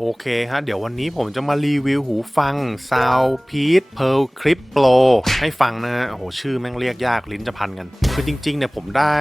โอเคฮะ เดี๋ยววันนี้ผมจะมารีวิวหูฟัง Soundpeace Pearl Clip Pro ให้ฟังนะฮะ โอ้โห ชื่อแม่งเรียกยากลิ้นจะพันกัน คือจริงๆเนี่ยผมได้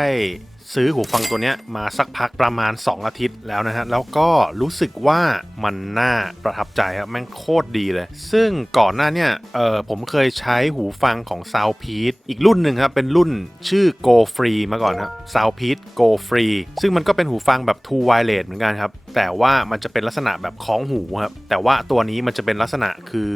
ซื้อหูฟังตัวนี้มาสักพักประมาณ 2 อาทิตย์แล้วนะฮะ แล้วก็รู้สึกว่ามันน่าประทับใจครับแม่งโคตรดีเลย ซึ่งก่อนหน้าเนี่ยเออผมเคยใช้หูฟังของ Soundpeace อีกรุ่นหนึ่งครับ เป็นรุ่นชื่อ Go Free มาก่อนครับ Soundpeace Go Free ซึ่งมันก็เป็นหูฟังแบบ Two Wireless เหมือนกันครับ แต่ว่ามันจะเป็นลักษณะแบบคล้องหูครับ แต่ว่าตัวนี้มันจะเป็นลักษณะคือ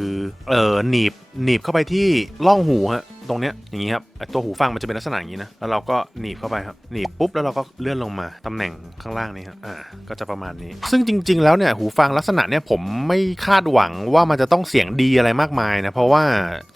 เออหนีบหนีบเข้าไปที่ร่องหูฮะตรงเนี้ยอย่างนี้ครับไอตัวหูฟังมันจะเป็นลักษณะอย่างนี้นะแล้วเราก็หนีบเข้าไปครับหนีบปุ๊บแล้วเราก็เลื่อนลงมาตำแหน่งข้างล่างนี้ครับอ่าก็จะประมาณนี้ ซึ่งจริง ๆ แล้วเนี่ยหูฟังลักษณะเนี่ยผมไม่คาดหวังว่ามันจะต้องเสียงดีอะไรมากมายนะเพราะว่า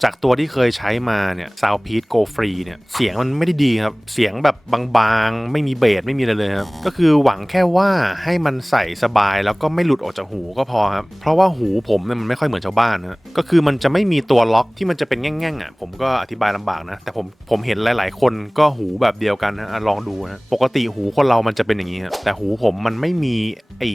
จากตัวที่เคยใช้มาเนี่ย Soundpeace Go Free เนี่ยเสียงมันไม่ได้ดีครับเสียงแบบบางๆ ไม่มีเบสไม่มีอะไรเลยครับก็คือหวังแค่ว่าให้มันใส่สบายแล้วก็ไม่หลุดออกจากหูก็พอครับเพราะว่าหูผมเนี่ยมันไม่ค่อยเหมือนชาวบ้านนะก็คือมันจะไม่มีตัวล็อกที่มันจะเป็นแง่งๆอะผมก็อธิบายลำบากนะ แต่ผมผมเห็นหลาย ๆ คนก็หูแบบเดียวกันนะลองดูนะปกติหูคนเรามันจะเป็นอย่างนี้ครับแต่หูผมมันไม่มีไอ้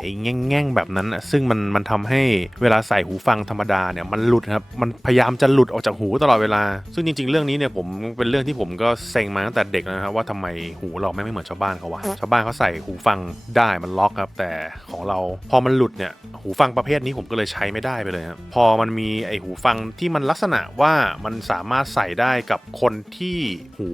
ไอ้แง่งๆแบบนั้นอะซึ่งมันมันทำให้เวลาใส่หูฟังธรรมดาเนี่ยมันหลุดครับมันพยายามจะหลุดออกจากหูตลอดเวลา ซึ่งจริง ๆ เรื่องนี้เนี่ยผมเป็นเรื่องที่ผมก็เซ็งมาตั้งแต่เด็กนะครับว่าทำไมหูเราไม่ไม่เหมือนชาวบ้านเขาวะชาวบ้านเขาใส่หูฟังได้มันล็อกครับ แต่ของเราพอมันหลุดเนี่ยหูฟังประเภทนี้ผมก็เลยใช้ไม่ได้ไปเลยครับพอมันมีไอหูฟังที่มันลักษณะว่ามันสามารถใส่ได้กับคนที่หู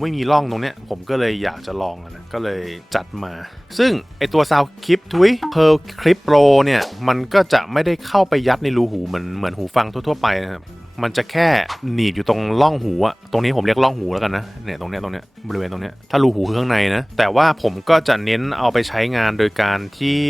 ไม่มีร่องตรงเนี้ยผมก็เลยอยากจะลองนะก็เลยจัดมา ซึ่งไอตัว Sound Clip ทุย Pearl Clip Pro เนี่ยมันก็จะไม่ได้เข้าไปยัดในรูหูเหมือนเหมือนหูฟังทั่วๆไปนะครับ มันจะแค่หนีบอยู่ตรงร่องหูอะตรงนี้ผมเรียกร่องหูแล้วกันนะ เนี่ยตรงเนี้ยตรงเนี้ยบริเวณตรงเนี้ย ถ้ารูหูคือข้างในนะ แต่ว่าผมก็จะเน้นเอาไปใช้งานโดยการที่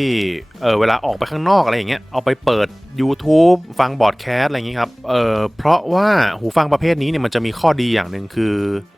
เออเวลาออกไปข้างนอกอะไรอย่างเงี้ย เอาไปเปิด YouTube ฟังบอดแคสต์อะไรอย่างงี้ครับ เออเพราะว่าหูฟังประเภทนี้เนี่ยมันจะมีข้อดีอย่างหนึ่งคือ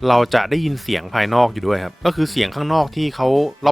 เราจะได้ยินเสียงภายนอกอยู่ด้วยครับ ก็คือเสียงข้างนอกที่เขา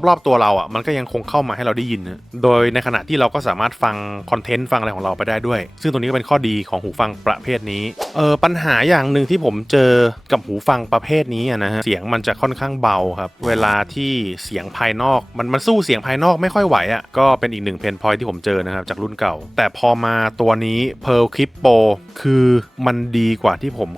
รอบๆตัวเราอะมันก็ยังคงเข้ามาให้เราได้ยินนะโดยในขณะที่เราก็สามารถฟังคอนเทนต์ฟังอะไรของเราไปได้ด้วย ซึ่งตรงนี้ก็เป็นข้อดีของหูฟังประเภทนี้เออปัญหาอย่างหนึ่งที่ผมเจอกับหูฟังประเภทนี้นะฮะเสียงมันจะค่อนข้างเบาครับ เวลาที่เสียงภายนอก มันมันสู้เสียงภายนอกไม่ค่อยไหวอะก็เป็นอีกหนึ่งเพนพอยที่ผมเจอนะครับจากรุ่นเก่า แต่พอมาตัวนี้ Pearl Clip Pro คือมันดีกว่าที่ผม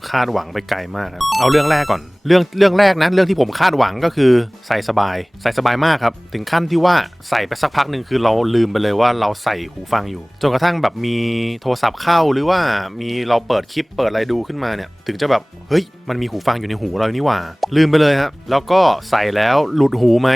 คาดหวังไปไกลมากครับเอาเรื่องแรกก่อน เรื่องเรื่องแรกนะเรื่องที่ผมคาดหวังก็คือใส่สบาย ใส่สบายมากครับ ถึงขั้นที่ว่าใส่ไปสักพักหนึ่งคือเราลืมไปเลยว่าเราใส่หูฟังอยู่ จนกระทั่งแบบมีโทรศัพท์เข้าหรือว่ามีเราเปิดคลิปเปิดอะไรดูขึ้นมาเนี่ย ถึงจะแบบเฮ้ยมันมีหูฟังอยู่ในหูเรานี่หว่า ลืมไปเลยครับแล้วก็ใส่แล้วหลุดหูไหม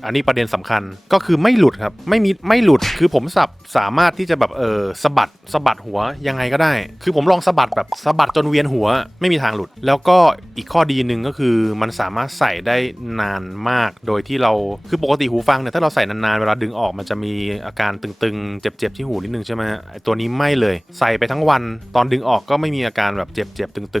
อันนี้ประเด็นสำคัญก็คือไม่หลุดครับไม่มีไม่หลุดคือผมสับสามารถที่จะแบบเออสะบัดสะบัดหัวยังไงก็ได้ คือผมลองสะบัดแบบสะบัดจนเวียนหัวไม่มีทางหลุด แล้วก็อีกข้อดีหนึ่งก็คือือมันสามารถใส่ได้นานมาก โดยที่เราคือปกติหูฟังเนี่ยถ้าเราใส่นานๆเวลาดึงออกมันจะมีอาการตึงๆ เจ็บๆที่หูนิดนึงใช่ไหมไอตัวนี้ไม่เลย ใส่ไปทั้งวันตอนดึงออกก็ไม่มีอาการแบบเจ็บๆตึ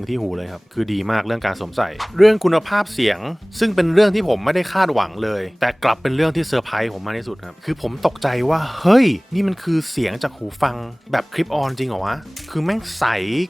งๆที่หูเลยครับคือดีมากเรื่องการสวมใส่ เรื่องคุณภาพเสียง ซึ่งเป็นเรื่องที่ผมไม่ได้คาดหวังเลย แต่กลับเป็นเรื่องที่เซอร์ไพรส์ผมมากที่สุดครับคือผมตกใจว่าเฮ้ย นี่มันคือเสียงจากหูฟังแบบคลิปออนจริงเหรอวะคือแม่งใส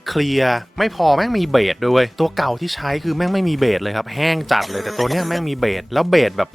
เคลียร์ไม่พอแม่งมีเบสด้วยเวยตัวเก่าที่ใช้คือแม่งไม่มีเบสเลยครับ แห้งจัดเลยแต่ตัวเนี้ยแม่งมีเบสแล้วเบสแบบ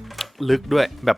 ลึกด้วยแบบ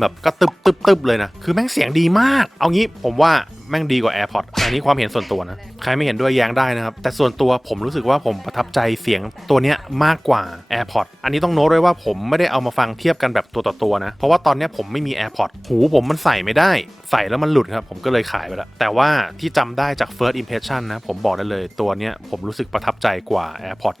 แบบก็ตึบตึบตึบเลยนะ คือแม่งเสียงดีมาก เอางี้ผมว่า แม่งดีกว่า AirPods อันนี้ความเห็นส่วนตัวนะ ใครไม่เห็นด้วยแย้งได้นะครับ แต่ส่วนตัวผมรู้สึกว่าผมประทับใจเสียงตัวเนี้ยมากกว่า AirPods อันนี้ต้องโน้ตด้วยว่าผมไม่ได้เอามาฟังเทียบกันแบบตัวต่อตัวนะ เพราะว่าตอนเนี้ยผมไม่มี AirPods หูผมมันใส่ไม่ได้ ใส่แล้วมันหลุดครับ ผมก็เลยขายไปแล้ว แต่ว่าที่จำได้จาก First Impression นะ ผมบอกได้เลยตัวเนี้ยผมรู้สึกประทับใจกว่า AirPods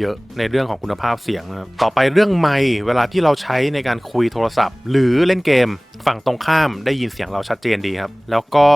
เยอะในเรื่องของคุณภาพเสียงนะครับต่อไปเรื่องไมค์เวลาที่เราใช้ในการคุยโทรศัพท์ หรือเล่นเกม ฝั่งตรงข้ามได้ยินเสียงเราชัดเจนดีครับ แล้วก็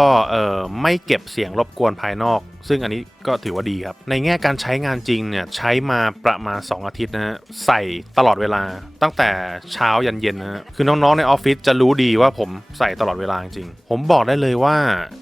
ไม่เก็บเสียงรบกวนภายนอก ซึ่งอันนี้ก็ถือว่าดีครับ ในแง่การใช้งานจริงเนี่ยใช้มาประมาณ 2 อาทิตย์นะฮะใส่ตลอดเวลาตั้งแต่เช้ายันเย็นนะฮะคือน้องๆในออฟฟิศจะรู้ดีว่าผมใส่ตลอดเวลาจริงผมบอกได้เลยว่า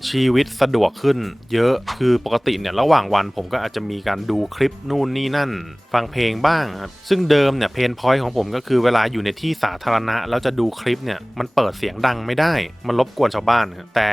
ชีวิตสะดวกขึ้น เยอะคือปกติเนี่ยระหว่างวันผมก็อาจจะมีการดูคลิปนู่นนี่นั่น ฟังเพลงบ้างครับซึ่งเดิมเนี่ยเพนพอยต์ของผมก็คือเวลาอยู่ในที่สาธารณะแล้วจะดูคลิปเนี่ยมันเปิดเสียงดังไม่ได้ มันรบกวนชาวบ้านครับแต่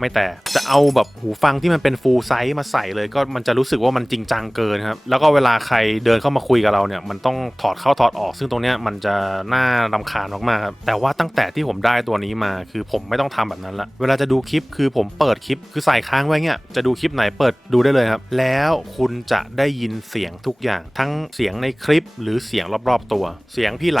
ไม่แต่จะเอาเอาแบบหูฟังที่มันเป็นฟูลไซส์มาใส่เลยก็มันจะรู้สึกว่ามันจริงจังเกินครับ แล้วก็เวลาใครเดินเข้ามาคุยกับเราเนี่ย มันต้องถอดเข้าถอดออก ซึ่งตรงเนี้ยมันจะน่ารำคาญมากๆครับ แต่ว่าตั้งแต่ที่ผมได้ตัวนี้มาคือผมไม่ต้องทำแบบนั้นละ เวลาจะดูคลิปคือผมเปิดคลิป คือใส่ค้างไว้เนี่ย จะดูคลิปไหนเปิดดูได้เลยครับ แล้วคุณจะได้ยินเสียงทุกอย่าง ทั้งเสียงในคลิปหรือเสียงรอบๆตัว เสียงพี่หล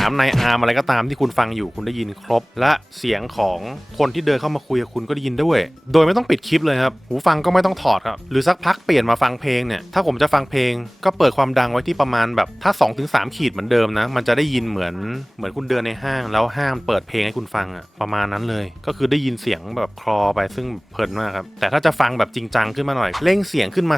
ามนายอาร์มอะไรก็ตามที่คุณฟังอยู่คุณได้ยินครบ และเสียงของคนที่เดินเข้ามาคุยกับคุณก็ได้ยินด้วย โดยไม่ต้องปิดคลิปเลยครับ หูฟังก็ไม่ต้องถอดครับ หรือสักพักเปลี่ยนมาฟังเพลงเนี่ย ถ้าผมจะฟังเพลงก็เปิดความดังไว้ที่ประมาณแบบถ้า 2-3 ขีดเหมือนเดิมนะ มันจะได้ยินเหมือนเหมือนคุณเดินในห้างแล้วห้างเปิดเพลงให้คุณฟังอะประมาณนั้นเลย ก็คือได้ยินเสียงแบบคลอไปซึ่งเพลินมากครับ แต่ถ้าจะฟังแบบจริงจังขึ้นมาหน่อย เร่งเสียงขึ้นมา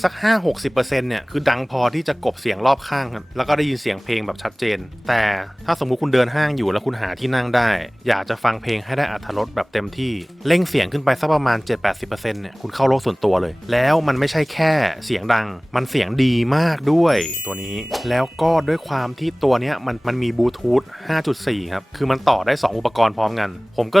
สัก 5-60%เนี่ยคือดังพอที่จะกบเสียงรอบข้างครับแล้วก็ได้ยินเสียงเพลงแบบชัดเจน แต่ถ้าสมมุติคุณเดินห้างอยู่แล้วคุณหาที่นั่งได้ อยากจะฟังเพลงให้ได้อัธรสแบบเต็มที่เร่งเสียงขึ้นไปสักประมาณ 7-80%เนี่ยคุณเข้าโลกส่วนตัวเลย แล้วมันไม่ใช่แค่เสียงดัง มันเสียงดีมากด้วยตัวนี้ แล้วก็ด้วยความที่ตัวเนี้ยมันมันมีบลูทูธ 5.4 ครับ คือมันต่อได้ 2 อุปกรณ์พร้อมกัน ผมก็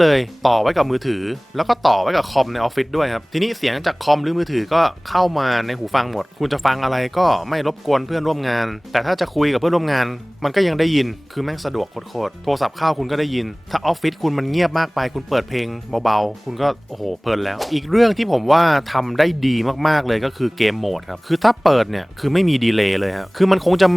เลยต่อไว้กับมือถือ แล้วก็ต่อไว้กับคอมในออฟฟิศด้วยครับ ทีนี้เสียงจากคอมหรือมือถือก็เข้ามาในหูฟังหมด คุณจะฟังอะไรก็ไม่รบกวนเพื่อนร่วมงาน แต่ถ้าจะคุยกับเพื่อนร่วมงาน มันก็ยังได้ยิน คือแม่งสะดวกโคตรๆโทรศัพท์เข้าคุณก็ได้ยิน ถ้าออฟฟิศคุณมันเงียบมากไป คุณเปิดเพลงเบาๆ คุณก็โอ้โหเพลินแล้ว อีกเรื่องที่ผมว่าทำได้ดีมากๆเลยก็คือเกมโหมดครับ คือถ้าเปิดเนี่ย คือไม่มีดีเลย์เลยครับ คือมันคงจะ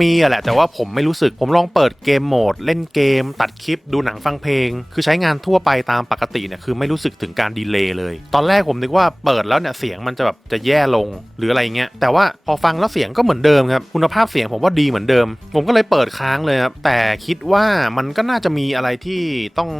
มีอะแหละ แต่ว่าผมไม่รู้สึก ผมลองเปิดเกมโหมด เล่นเกม ตัดคลิป ดูหนังฟังเพลง คือใช้งานทั่วไปตามปกติเนี่ย คือไม่รู้สึกถึงการดีเลย์เลย ตอนแรกผมนึกว่าเปิดแล้วเนี่ย เสียงมันจะแบบจะแย่ลงหรืออะไรเงี้ย แต่ว่าพอฟังแล้วเสียงก็เหมือนเดิมครับ คุณภาพเสียงผมว่าดีเหมือนเดิม ผมก็เลยเปิดค้างเลยครับ แต่คิดว่ามันก็น่าจะมีอะไรที่ต้อง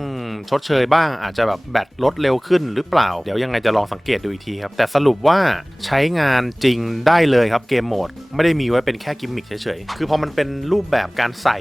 ชดเชยบ้าง อาจจะแบบแบตลดเร็วขึ้นหรือเปล่า เดี๋ยวยังไงจะลองสังเกตดูอีกทีครับ แต่สรุปว่าใช้งานจริงได้เลยครับเกมโหมด ไม่ได้มีไว้เป็นแค่กิมมิคเฉยๆ คือพอมันเป็นรูปแบบการใส่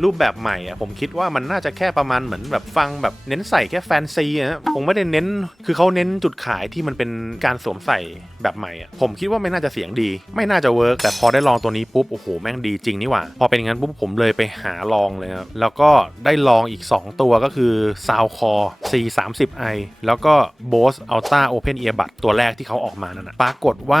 รูปแบบใหม่อะผมคิดว่ามันน่าจะแค่ประมาณเหมือนแบบฟังแบบเน้นใส่แค่แฟนซีอะผมไม่ได้เน้น คือเขาเน้นจุดขายที่มันเป็นการสวมใส่แบบใหม่อะผมคิดว่าไม่น่าจะเสียงดี ไม่น่าจะเวิร์กแต่พอได้ลองตัวนี้ปุ๊บโอ้โหแม่งดีจริงนี่หว่า พอเป็นอย่างนั้นปุ๊บผมเลยไปหาลองเลยครับแล้วก็ได้ลองอีก 2 ตัวก็คือ Soundcore C30i แล้วก็ Bose Ultra Open Earbud ตัวแรกที่เขาออกมานั่นนะปรากฏว่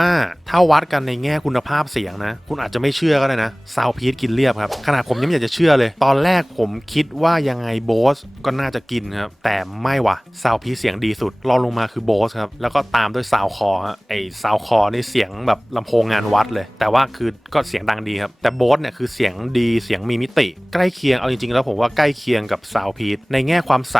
าถ้าวัดกันในแง่คุณภาพเสียงนะ คุณอาจจะไม่เชื่อก็ได้นะ Sound p e a c กินเรียบครับขนาดผมยังไม่อยากจะเชื่อเลยตอนแรกผมคิดว่ายังไง Bose ก็น่าจะกินครับ แต่ไม่ว่ะ Sound p e a c เสียงดีสุดรองลงมาคือ Bose ครับ แล้วก็ตามด้วย Soundcore ฮะไอ้ Soundcore นี่เสียงแบบลำโพงงานวัดเลย แต่ว่าคือก็เสียงดังดีครับ แต่ Bose เนี่ยคือเสียงดีเสียงมีมิติ ใกล้เคียงเอาจริงๆ แล้วผมว่าใกล้เคียงกับ Sound p e a c ในแง่ความใส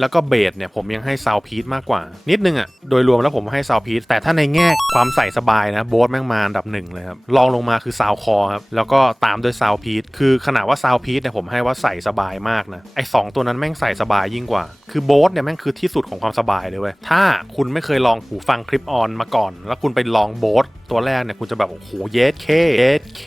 แล้วก็เบสเนี่ยผมยังให้ Sound p e a c มากกว่า นิดนึงอะโดยรวมแล้วผมให้ Sound p e a c แต่ถ้าในแง่ความใสสบายนะ Bose แม่งมาอันดับหนึ่งเลยครับรองลงมาคือ Soundcore ครับแล้วก็ตามด้วย Sound p e a c คือขนาดว่า Sound p e a c เนี่ยผมให้ว่าใส่สบายมากนะไอสองตัวนั้นแม่งใส่สบายยิ่งกว่า คือ Bose เนี่ยแม่งคือที่สุดของความสบายเลยเว้ยถ้าคุณไม่เคยลองหูฟังคลิปออนมาก่อน แล้วคุณไปลอง Bose ตัวแรกเนี่ยคุณจะแบบโอ้โหเยสเคเยสเค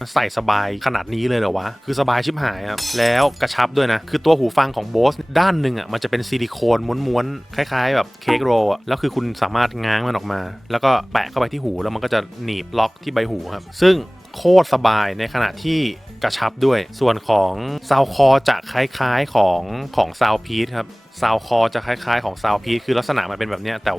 มันใส่สบายขนาดนี้เลยเหรอวะคือสบายชิบหายครับแล้วกระชับด้วยนะคือตัวหูฟังของ Bose ด้านหนึ่งอะมันจะเป็นซิลิโคนม้วนๆคล้ายๆ แบบเค้กโรอะแล้วคือคุณสามารถง้างมันออกมา แล้วก็แปะเข้าไปที่หูแล้วมันก็จะหนีบล็อกที่ใบหูครับซึ่งโคตรสบายในขณะที่ กระชับด้วย ส่วนของซาวคอจะคล้ายๆของของซาวพีทครับซาวคอจะคล้ายๆของซาวพีทคือลักษณะมันเป็นแบบนี้แต่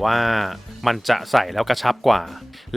ว่ามันจะใส่แล้วกระชับกว่า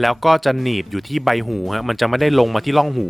แล้วก็จะหนีบอยู่ที่ใบหูฮะมันจะไม่ได้ลงมาที่ร่องหู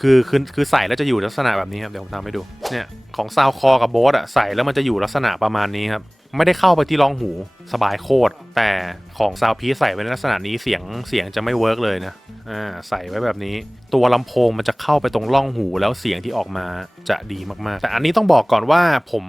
คือคือคือใส่แล้วจะอยู่ลักษณะแบบนี้ครับเดี๋ยวผมทำให้ดูเนี่ยของซาวคอกับโบสอะใส่แล้วมันจะอยู่ลักษณะประมาณนี้ครับ ไม่ได้เข้าไปที่ร่องหูสบายโคตร แต่ของซาวพีใส่ไว้ในลักษณะนี้เสียงเสียงจะไม่เวิร์กเลยนะอ่าใส่ไว้แบบนี้ ตัวลำโพงมันจะเข้าไปตรงร่องหูแล้วเสียงที่ออกมาจะดีมากๆ แต่อันนี้ต้องบอกก่อนว่าผม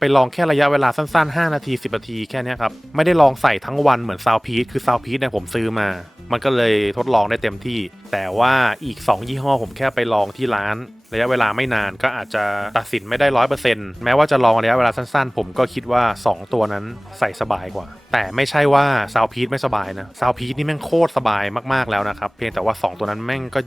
ไปลองแค่ระยะเวลาสั้นๆ 5 นาที 10 นาทีแค่นี้ครับ ไม่ได้ลองใส่ทั้งวันเหมือนซาวพีคือซาวพีเนี่ยผมซื้อมา มันก็เลยทดลองได้เต็มที่ แต่ว่าอีก 2 ยี่ห้อผมแค่ไปลองที่ร้าน ระยะเวลาไม่นานก็อาจจะตัดสินไม่ได้ร้อยเปอร์เซ็นต์แม้ว่าจะลองระยะเวลาสั้นๆ ผมก็คิดว่า 2 ตัวนั้นใส่สบายกว่า แต่ไม่ใช่ว่าซาวพีทไม่สบายนะซาวพีทนี่แม่งโคตรสบายมากๆแล้วนะครับ เพียงแต่ว่า 2 ตัวนั้นแม่งก็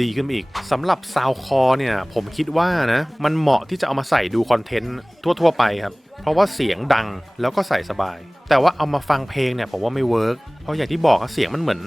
ดีขึ้นไปอีกสำหรับซาวคอเนี่ยผมคิดว่านะมันเหมาะที่จะเอามาใส่ดูคอนเทนต์ทั่ว ๆ ไปครับ เพราะว่าเสียงดังแล้วก็ใส่สบาย แต่ว่าเอามาฟังเพลงเนี่ยผมว่าไม่เวิร์กเพราะอย่างที่บอกเสียงมันเหมือน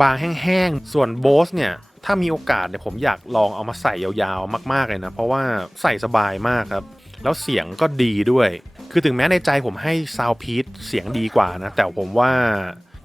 บางๆแห้งๆ ส่วนโบสเนี่ยถ้ามีโอกาสเนี่ยผมอยากลองเอามาใส่ยาวๆมากๆเลยนะ เพราะว่าใส่สบายมากครับ แล้วเสียงก็ดีด้วย คือถึงแม้ในใจผมให้ซาวพีทเสียงดีกว่านะ แต่ผมว่า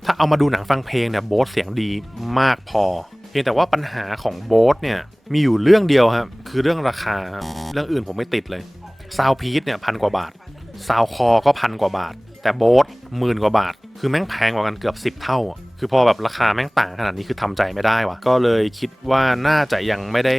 ถ้าเอามาดูหนังฟังเพลงเนี่ยโบสเสียงดีมากพอ เพียงแต่ว่าปัญหาของโบสเนี่ยมีอยู่เรื่องเดียวครับคือเรื่องราคาครับเรื่องอื่นผมไม่ติดเลย ซาวพีซเนี่ยพันกว่าบาท ซาวคอก็พันกว่าบาท แต่โบสหมื่นกว่าบาท คือแม่งแพงกว่ากันเกือบ 10 เท่าอะคือพอแบบราคาแม่งต่างขนาดนี้คือทำใจไม่ได้วะก็เลยคิดว่าน่าจะยังไม่ได้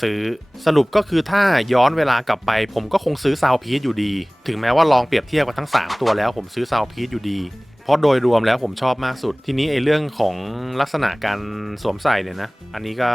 ซื้อสรุปก็คือถ้าย้อนเวลากลับไป ผมก็คงซื้อซาวพีซอยู่ดี ถึงแม้ว่าลองเปรียบเทียบกับทั้ง 3 ตัวแล้วผมซื้อซาวพีซอยู่ดี เพราะโดยรวมแล้วผมชอบมากสุด ทีนี้ไอ้เรื่องของลักษณะการสวมใส่เนี่ยนะ อันนี้ก็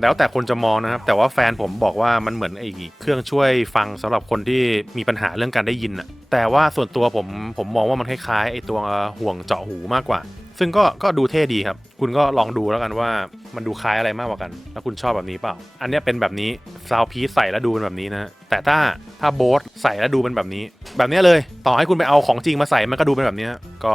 แล้วแต่คนจะมองนะครับ แต่ว่าแฟนผมบอกว่ามันเหมือนไอ้เครื่องช่วยฟังสำหรับคนที่มีปัญหาเรื่องการได้ยินอะแต่ว่าส่วนตัวผมผมมองว่ามันคล้ายๆไอ้ตัวห่วงเจาะหูมากกว่า ซึ่งก็ก็ดูเท่ดีครับ คุณก็ลองดูแล้วกันว่ามันดูคล้ายอะไรมากกว่ากัน แล้วคุณชอบแบบนี้เปล่า อันเนี้ยเป็นแบบนี้ซาวพีซใส่แล้วดูเป็นแบบนี้นะฮะแต่ถ้าถ้าโบสใส่แล้วดูเป็นแบบนี้ แบบนี้เลย ต่อให้คุณไปเอาของจริงมาใส่มันก็ดูเป็นแบบนี้ ก็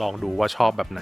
ลองดูว่าชอบแบบไหน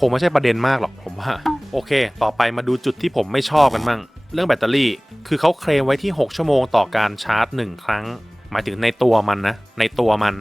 คงไม่ใช่ประเด็นมากหรอกผมว่า โอเค ต่อไปมาดูจุดที่ผมไม่ชอบกันมั่ง เรื่องแบตเตอรี่ คือเขาเคลมไว้ที่ 6 ชั่วโมงต่อการชาร์จ 1 ครั้ง หมายถึงในตัวมันนะ ในตัวมัน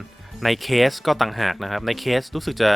ในเคสก็ต่างหากนะครับ ในเคสรู้สึกจะ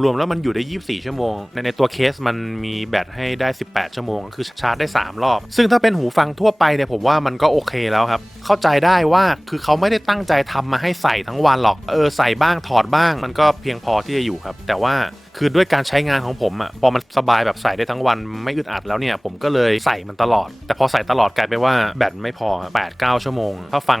รวมๆแล้วมันอยู่ได้ 24 ชั่วโมง ในในตัวเคสมันมีแบตให้ได้ 18 ชั่วโมง คือชาร์จได้ 3 รอบ ซึ่งถ้าเป็นหูฟังทั่วไปเนี่ยผมว่ามันก็โอเคแล้วครับ เข้าใจได้ว่าคือเขาไม่ได้ตั้งใจทำมาให้ใส่ทั้งวันหรอก เออใส่บ้างถอดบ้างมันก็เพียงพอที่จะอยู่ครับ แต่ว่าคือด้วยการใช้งานของผมอะ่ะพอมันสบายแบบใส่ได้ทั้งวันไม่อึดอัดแล้วเนี่ยผมก็เลยใส่มันตลอด แต่พอใส่ตลอดกลายเป็นว่าแบตไม่พอ8ปดเชั่วโมง ถ้าฟัง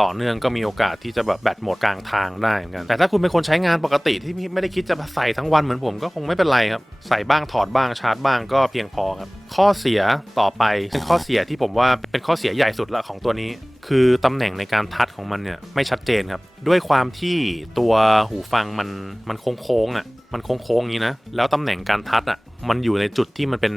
ต่อเนื่องก็มีโอกาสที่จะแบบแบตหมดกลางทางได้เหมือนกันแต่ถ้าคุณเป็นคนใช้งานปกติที่ไม่ได้คิดจะใส่ทั้งวันเหมือนผมก็คงไม่เป็นไรครับ ใส่บ้างถอดบ้างชาร์จบ้างก็เพียงพอครับ ข้อเสียต่อไปเป็นข้อเสียที่ผมว่าเป็นข้อเสียใหญ่สุดละของตัวนี้ คือตำแหน่งในการทัดของมันเนี่ยไม่ชัดเจนครับ ด้วยความที่ตัวหูฟังมันมันโค้งๆอะมันโค้งๆงนี้นะ แล้วตำแหน่งการทัดอะมันอยู่ในจุดที่มันเป็น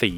สี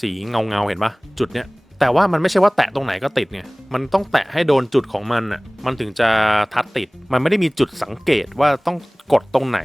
สีเงาเงาๆเห็นปะจุดเนี้ย แต่ว่ามันไม่ใช่ว่าแตะตรงไหนก็ติดไงมันต้องแตะให้โดนจุดของมันอะ มันถึงจะทัดติด มันไม่ได้มีจุดสังเกตว่าต้องกดตรงไหน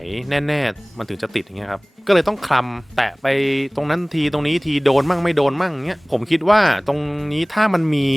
แน่ๆ มันถึงจะติดอย่างเงี้ยครับ ก็เลยต้องคลำแตะไปตรงนั้นทีตรงนี้ทีโดนมั่งไม่โดนมั่งเงี้ย ผมคิดว่าตรงนี้ถ้ามันมี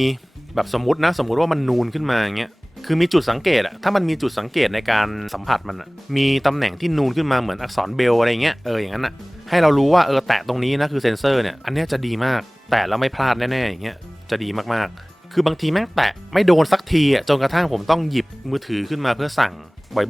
แบบสมมตินะ สมมติว่ามันนูนขึ้นมาอย่างเงี้ย คือมีจุดสังเกตอะถ้ามันมีจุดสังเกตในการสัมผัสมันอะมีตำแหน่งที่นูนขึ้นมาเหมือนอักษรเบลอะไรเงี้ย เออ อย่างนั้นอะให้เรารู้ว่าเออแตะตรงนี้นะคือเซนเซอร์เนี่ย อันนี้จะดีมาก แตะแล้วไม่พลาดแน่ๆอย่างเงี้ย จะดีมากๆ คือบางทีแม่งแตะไม่โดนสักทีอะจนกระทั่งผมต้องหยิบมือถือขึ้นมาเพื่อสั่ง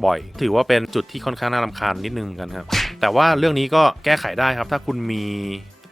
บ่อยๆ ถือว่าเป็นจุดที่ค่อนข้างน่ารำคาญนิดนึงกันครับ แต่ว่าเรื่องนี้ก็แก้ไขได้ครับ ถ้าคุณมี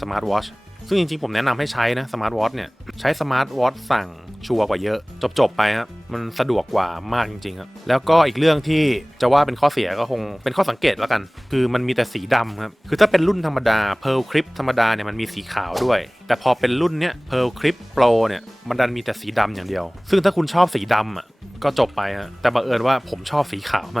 สมาร์ทวอช ซึ่งจริงๆ ผมแนะนำให้ใช้นะสมาร์ทวอทเนี่ย ใช้สมาร์ทวอทสั่งชัวร์กว่าเยอะ จบๆ ไปครับ มันสะดวกกว่ามากจริงๆครับแล้วก็อีกเรื่องที่จะว่าเป็นข้อเสียก็คงเป็นข้อสังเกตแล้วกัน คือมันมีแต่สีดำครับคือถ้าเป็นรุ่นธรรมดา Pearl Clip ธรรมดาเนี่ยมันมีสีขาวด้วย แต่พอเป็นรุ่นเนี้ย Pearl Clip Pro เนี่ยมันดันมีแต่สีดำอย่างเดียว ซึ่งถ้าคุณชอบสีดำอะ ก็จบไปฮะแต่บังเอิญว่าผมชอบสีขาวม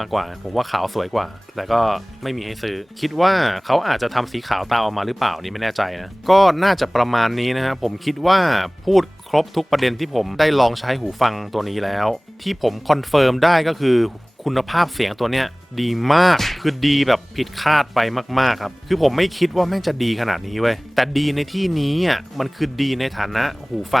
ากกว่า ผมว่าขาวสวยกว่า แต่ก็ไม่มีให้ซื้อ คิดว่าเขาอาจจะทำสีขาวตามออกมาหรือเปล่านี่ไม่แน่ใจนะ ก็น่าจะประมาณนี้นะฮะผมคิดว่าพูดครบทุกประเด็นที่ผมได้ลองใช้หูฟังตัวนี้แล้ว ที่ผมคอนเฟิร์มได้ก็คือคุณภาพเสียงตัวเนี้ย ดีมาก คือดีแบบผิดคาดไปมาก ๆ ครับ คือผมไม่คิดว่าแม่งจะดีขนาดนี้เว้ย แต่ดีในที่นี้อะ มันคือดีในฐานะหูฟั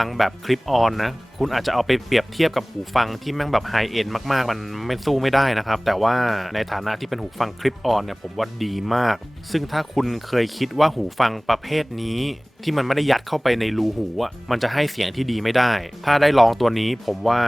งแบบคลิปออนนะ คุณอาจจะเอาไปเปรียบเทียบกับหูฟังที่แม่งแบบไฮเอ็นมาก ๆ มันไม่สู้ไม่ได้นะครับ แต่ว่าในฐานะที่เป็นหูฟังคลิปออนเนี่ยผมว่าดีมาก ซึ่งถ้าคุณเคยคิดว่าหูฟังประเภทนี้ที่มันไม่ได้ยัดเข้าไปในรูหูอะ มันจะให้เสียงที่ดีไม่ได้ ถ้าได้ลองตัวนี้ผมว่า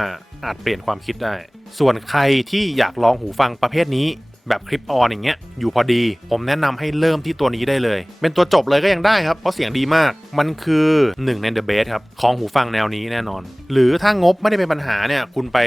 อาจเปลี่ยนความคิดได้ ส่วนใครที่อยากลองหูฟังประเภทนี้ แบบคลิปออนอย่างเงี้ยอยู่พอดี ผมแนะนำให้เริ่มที่ตัวนี้ได้เลย เป็นตัวจบเลยก็ยังได้ครับ เพราะเสียงดีมากมันคือหนึ่งใน The Best ครับ ของหูฟังแนวนี้แน่นอน หรือถ้างบไม่ได้เป็นปัญหาเนี่ย คุณไป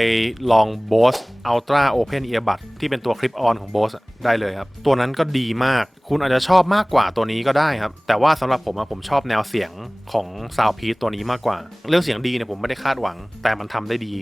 ลอง Bose Ultra Open Earbud ที่เป็นตัวคลิปออนของ Bose อะได้เลยครับ ตัวนั้นก็ดีมาก คุณอาจจะชอบมากกว่าตัวนี้ก็ได้ครับ แต่ว่าสำหรับผมอะผมชอบแนวเสียงของ Soundpiece ตัวนี้มากกว่า เรื่องเสียงดีเนี่ยผมไม่ได้คาดหวัง แต่มันทำได้ดี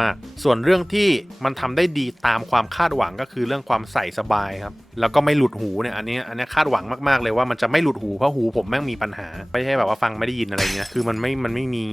มาก ๆ ส่วนเรื่องที่มันทำได้ดีตามความคาดหวังก็คือเรื่องความใส่สบายครับ แล้วก็ไม่หลุดหูเนี่ยอันนี้อันนี้คาดหวังมากๆเลยว่ามันจะไม่หลุดหูเพราะหูผมแม่งมีปัญหา ไม่ใช่แบบว่าฟังไม่ได้ยินอะไรเงี้ยคือมันไม่มันไม่มี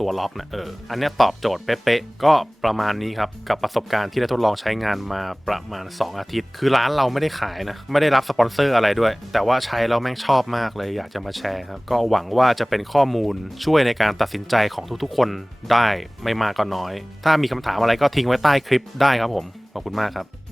ตัวล็อกนะเอออันนี้ตอบโจทย์เป๊ะๆก็ประมาณนี้ครับกับประสบการณ์ที่ได้ทดลองใช้งานมาประมาณ 2 อาทิตย์ คือร้านเราไม่ได้ขายนะไม่ได้รับสปอนเซอร์อะไรด้วย แต่ว่าใช้แล้วแม่งชอบมากเลยอยากจะมาแชร์ครับก็หวังว่าจะเป็นข้อมูลช่วยในการตัดสินใจของทุกๆ คนได้ไม่มากก็น้อย ถ้ามีคำถามอะไรก็ทิ้งไว้ใต้คลิปได้ครับผมขอบคุณมากครับ